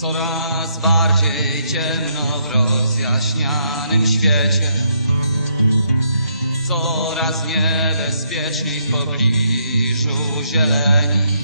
Coraz bardziej ciemno w rozjaśnianym świecie. Coraz niebezpieczniej w pobliżu zieleni.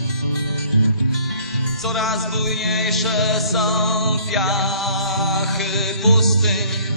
Coraz bujniejsze są piachy pustyń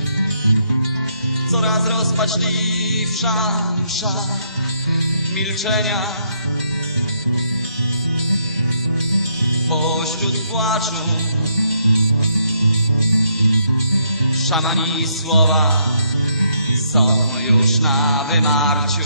Coraz rozpaczliwsza msza milczenia Pośród płaczu. Szamani słowa są już na wymarciu.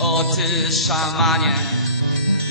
O ty szamanie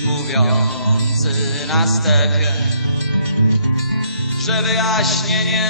mówiący na stepie Że wyjaśnienie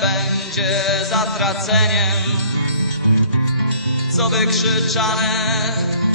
będzie zatraceniem. Co wykrzyczane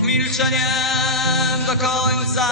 milczeniem do końca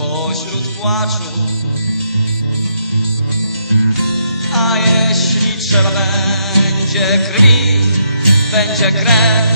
Pośród płaczu a jeśli trzeba będzie krwi, będzie krew.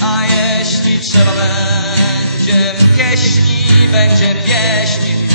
A jeśli trzeba będzie pieśni, będzie pieśń.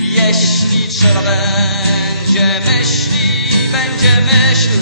Jeśli trzeba będzie myśli, będzie myśl.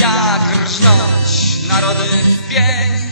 Jak rżnąć narody w pień.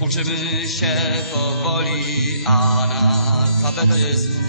Uczymy się powoli analfabetyzmu.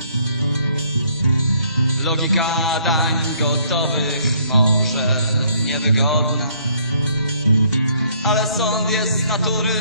Logika dań gotowych może niewygodna, ale sąd jest z natury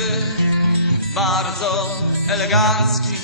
bardzo elegancki.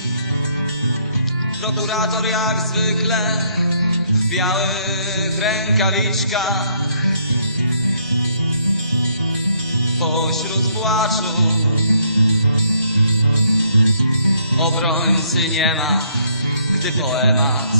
Prokurator jak zwykle w białych rękawiczkach pośród płaczu Obrońcy nie ma, gdy poemat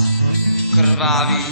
krwawi.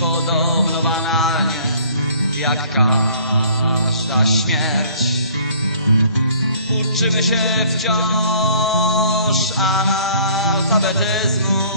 Podobno banalnie, jak każda śmierć. Uczymy się wciąż analfabetyzmu.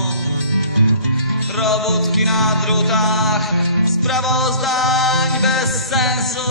Robótki na drutach, sprawozdań bez sensu.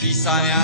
Pisania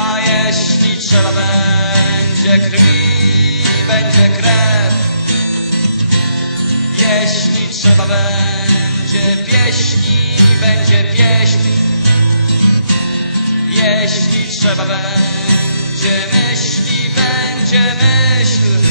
A jeśli trzeba będzie krwi, będzie krew. Jeśli trzeba będzie pieśni, będzie pieśń. Jeśli trzeba będzie myśli, będzie myśl.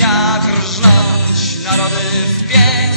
Jak rżnąć narody w pień.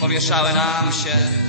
Pomieszały nam się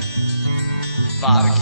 wargi,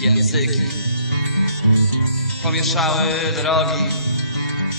języki. Pomieszały drogi,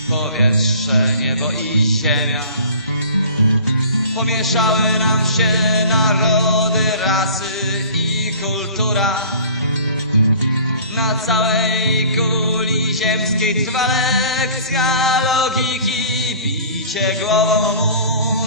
powietrze, niebo i ziemia. Pomieszały nam się narody, rasy i kultura. Na całej kuli ziemskiej trwa lekcja logiki, bicie głową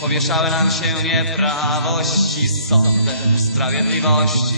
mur. Pomieszały nam się nieprawości sądem sprawiedliwości.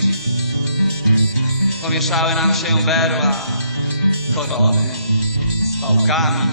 Pomieszały nam się berła, korony z pałkami.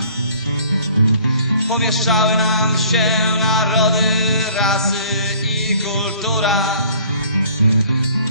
Pomieszały nam się narody, rasy i kultura.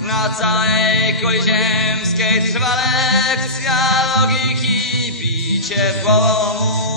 Na całej kuli ziemskiej trwa lekcja logiki, bicie w.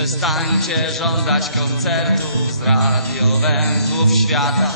Przestańcie żądać koncertów z radiowęzłów świata,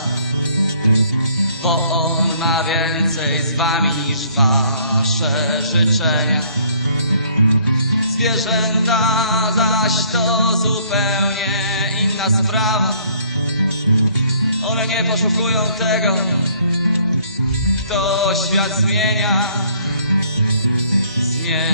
bo on ma więcej z wami niż wasze życzenia. Zwierzęta zaś to zupełnie inna sprawa. One nie poszukują tego, kto świat zmienia. Zmienia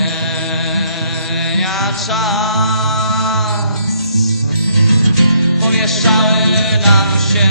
czas. Pomieszały nam się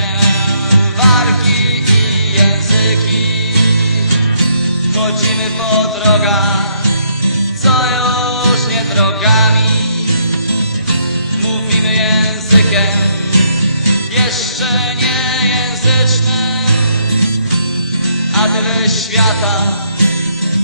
wargi i języki. Chodzimy po drogach, co już nie drogami. Mówimy językiem jeszcze nie języcznym, a tyle świata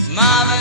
mamy.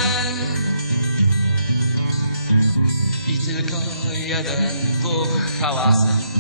I tylko jeden Bóg hałasem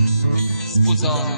zbudzony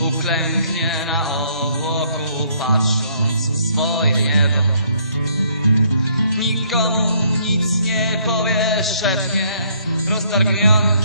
uklęknie na obłoku, patrząc w swoje niebo. Nikomu nic nie powie, szepnie roztargniony.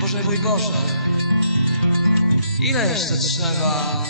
Boże mój Boże, ile jeszcze trzeba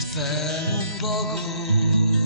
Twemu Bogu